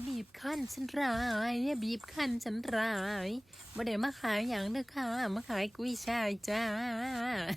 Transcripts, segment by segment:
าบีบคั้นฉันร้ายอย่าบีบคั้นฉันร้ายมาเดี๋ยวมาขายอย่างเด้อค่ะ มาขายกุ้ยช่ายจ้า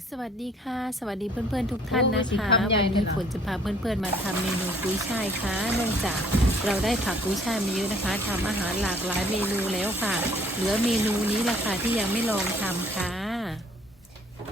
สวัสดีค่ะ สวัสดีเพื่อนๆทุกท่านนะโอ้ยสิคะคำใหญ่วันเลยนี้เหรอ ฝนจะพาเพื่อนๆมาทำเมนูกุ้ยช่ายค่ะเนื่องจากเราได้ผักกุ้ยช่ายมาเยอะนะคะทำอาหารหลากหลายเมนูแล้วค่ะ เหลือเมนูนี้ละค่ะที่ยังไม่ลองทำค่ะ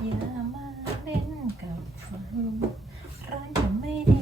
อย่ามาเล่นกับฟันร้านจะไม่ดี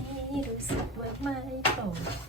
รู้สึกว่าไม่ปลอดภัย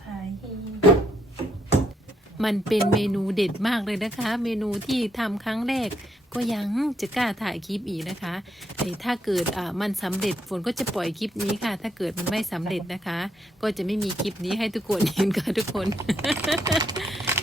มันเป็นเมนูเด็ดมากเลยนะคะ เมนูที่ทำครั้งแรก ก็ยังจะกล้าถ่ายคลิปอีกนะคะไอ้ถ้าเกิดอ่ามันสำเร็จฝนก็จะปล่อยคลิปนี้ค่ะ ถ้าเกิดมันไม่สำเร็จนะคะ ก็จะไม่มีคลิปนี้ให้ทุกคนเห็นค่ะทุกคน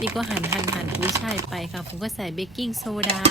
นี่ก็หั่นหั่นหั่นกุ้ยช่ายไปค่ะผมก็ใส่เบกกิ้งโซดา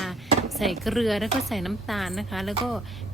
ใส่เกลือแล้วก็ใส่น้ำตาลนะคะ แล้วก็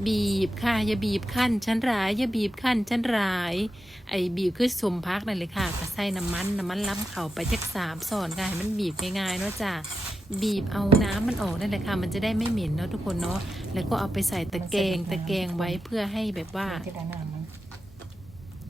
บีบค่ะอย่าบีบขั้นชั้นร้ายอย่าบีบขั้นชั้นร้ายไอ้บีบคือสมพักนั่นเลยค่ะก็ใส่น้ำมันน้ำมันล้ำเข่าไปจักสามสอนค่ะให้มันบีบง่ายๆเนาะจ้ะบีบเอาน้ำมันออกนั่นแหละค่ะ มันจะได้ไม่เหม็นเนาะทุกคนเนาะแล้วก็เอาไปใส่ตะแกรงตะแกรงไว้เพื่อให้แบบว่าที่ด้านหน้ามัน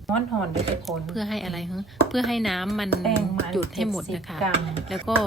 ร้อนหอนด้วยไปคนเพื่อให้อะไรฮะเพื่อให้น้ำมันแป้งมันหยุดให้หมดนะคะ70กรัมแล้วก็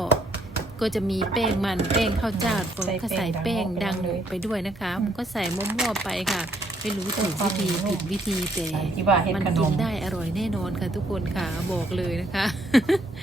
ก็จะมีแป้งมันแป้งข้าวเจ้าผมใส่ก็ใส่แป้งแป้ดังงดังเลยไปด้วยนะคะผมก็ใส่มั่วๆไปค่ะ ไม่รู้ถูกเพื่วิอธีความผิดวิธีแต่ที่ว่าเฮ็ดมันขนกินมได้อร่อยแน่นอนค่ะทุกคนค่ะบอกเลยนะคะ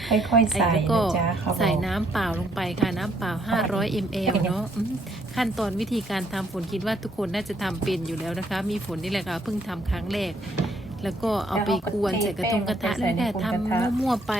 ค่อยๆไอ้ใส่แล้วก็นะจ๊ะเขาบอกใส่น้ำเปล่าลงไปค่ะน้ำเปล่า 500 ml เนาะอืมขั้นตอนวิธีการทำฝนคิดว่าทุกคนน่าจะทำเป็นอยู่แล้วนะคะ มีฝนนี่แหละค่ะเพิ่งทำครั้งแรก แล้วก็เอาไปกวนใส่กระทงกระทะแล้วแค่ทำมั่วๆไป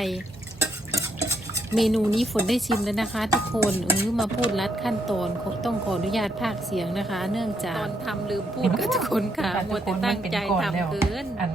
เมนูนี้ฝนได้ชิมแล้วนะคะ ทุกคนเออมาพูดลัดขั้นตอนขอต้องขออนุญาตภาคเสียงนะคะ เนื่องจากตอนทำลืมพูดกับทุกคนค่ะมัวแต่ตั้งใจทำเกินอัน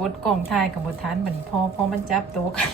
กดกล่องทายกับบททานมันพอพอมันจับโตวกัน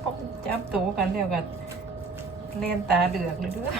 พอมันจับโตวกันแล้วก็เล่นตาเหลือกเลยเด้วย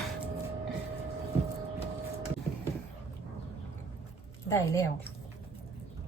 ได้แล้ว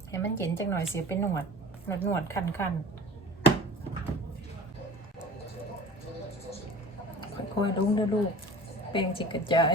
ให้มันเย็นจังหน่อยเสียเป็นหนวดหนวดหนวดคันคัน ค่อยๆดุ้งเด้อลูกเปลงจิกกระจาย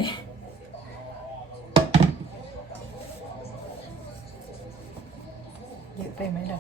เยอะไปไหมล่ะ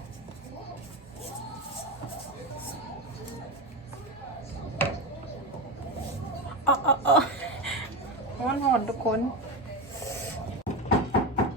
อ๋ออ๋ออ๋อหอนหอนทุกคน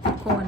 ทุกคน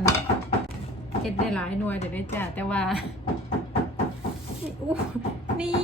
เฮ็ดได้หลายหน่วยเดี๋ยวได้จ้าแต่ว่า นี่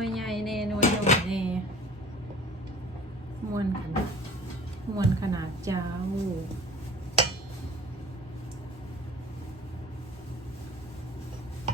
วยใหญ่แน่หน่วยใหญ่แน่มวนขนาดมวน ขนาดเจ้า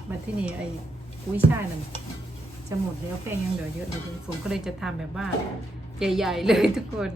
มาที่นี่ไอ้กุ้ยช่ายนั่นจะหมดแล้วแป้งยังเหลือเยอะเลยผมก็เลยจะทำแบบว่าใหญ่ๆเลยทุกคน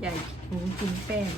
ใหญ่ๆหมูกินแป้ง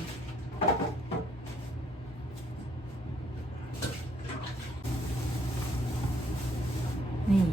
นี่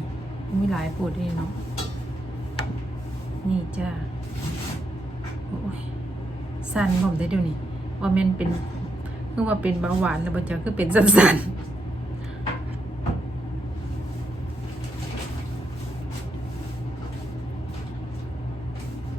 มีหลายปวดเลยเนาะนี่จ้า โอ้ย สั้นผมได้เดี๋ยวนี้ว่ามันเป็นเมื่อว่าเป็นเบาหวานแล้วบัจาคือเป็นสั้นๆ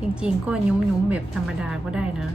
จริงๆ ก็ยุ้มยุ้มๆแบบธรรมดาก็ได้นะ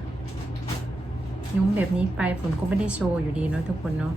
ยุ้มแบบนี้ไปฝนก็ไม่ได้โชว์อยู่ดีเนาะทุกคนเนาะ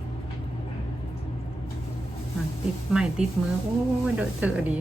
อะติดใหม่ติดมือ โอ้ยเดอะเจอดี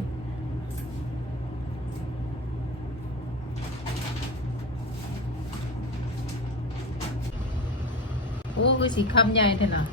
โอ้คือสีคำใหญ่เถอะนะ